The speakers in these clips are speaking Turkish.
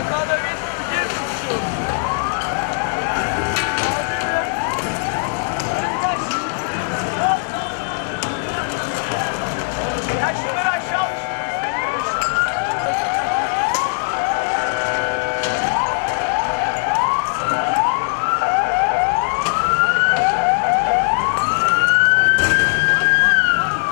God, Father.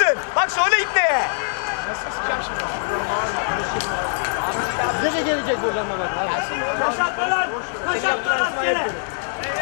Mısın? Bak söyle ipneye. Bize de gelecek buradan baba. Taş atma lan. Taş atma rastgele.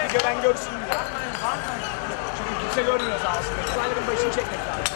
Bir gören görsün ya. Çünkü kimse görmüyor sağ olsun. İsrail'in başını çekmek lazım.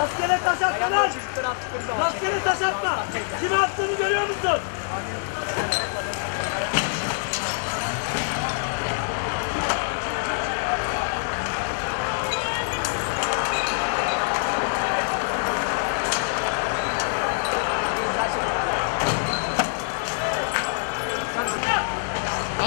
Rastgele taş atma lan. Rastgele taş atma. Kime attığını görüyor musun?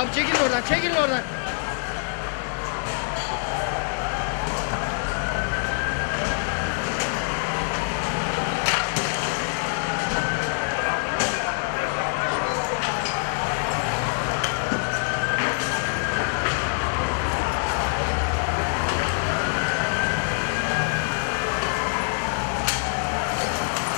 Abi çekil oradan, çekil oradan.